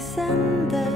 i sänder.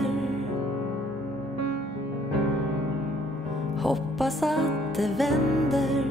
Hoppas att det vänder.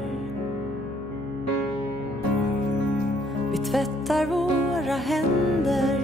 Vi tvättar våra händer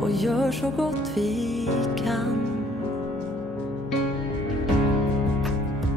och gör så gott vi kan.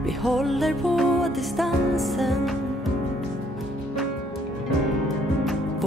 Vi håller på distansen.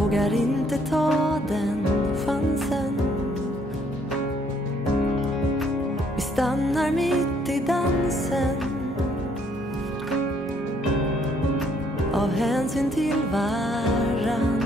Vågar inte ta den chansen. Vi stannar mitt i dansen. Av hänsyn till varann.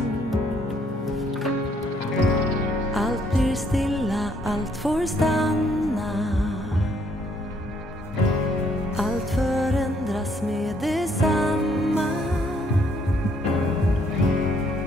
Allt blir stilla, allt får stanna.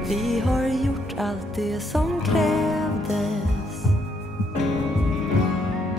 Vi har gjort allt det som krävdes.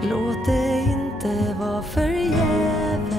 Låt det inte vara förgäves.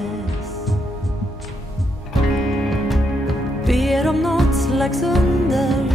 Ber om något slags under.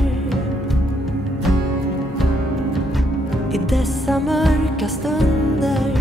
I dessa mörka stunder.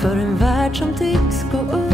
För en värld som tycks gå under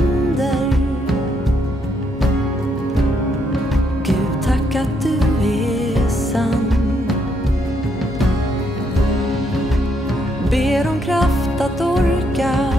orka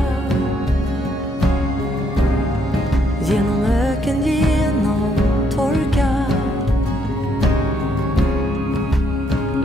Genom öken, genom torka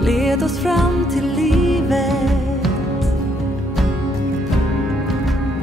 Led oss fram till livet.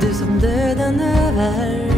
Du som döden över.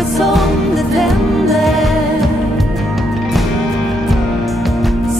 livet som det tänder.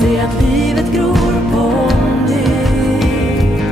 Se att livet gror på nytt.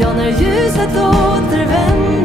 Ja, när ljuset återvänder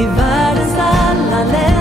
i världens alla länder.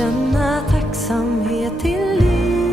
känna tacksamhet till livet